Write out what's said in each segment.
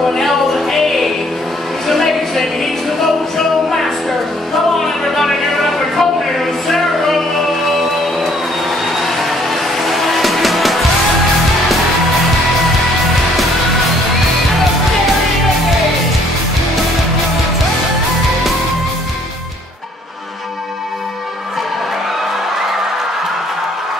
Marshall and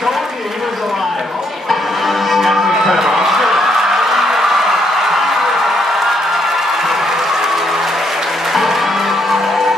told you he was alive. Oh.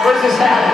Where's this hat?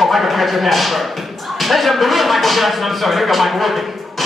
Oh, Michael, Michael, catch your hat, sorry. Ladies Michael Jackson, I'm sorry. Here go, Michael, work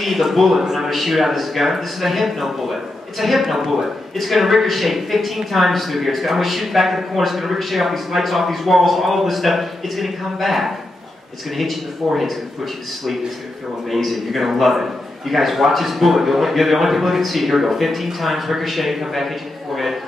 see the bullet when I'm going to shoot out of this gun. This is a hypno bullet. It's a hypno bullet. It's going to ricochet 15 times through here. It's gonna, I'm going to shoot back in the corner. It's going to ricochet off these lights, off these walls, all of this stuff. It's going to come back. It's going to hit you in the forehead. It's going to put you to sleep. It's going to feel amazing. You're going to love it. You guys watch this bullet. You're, you're the only people that can see. Here we go. 15 times ricochet, come back, hit you in the forehead,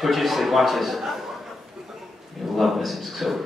put you to sleep. Watch this. You'll love this. It's so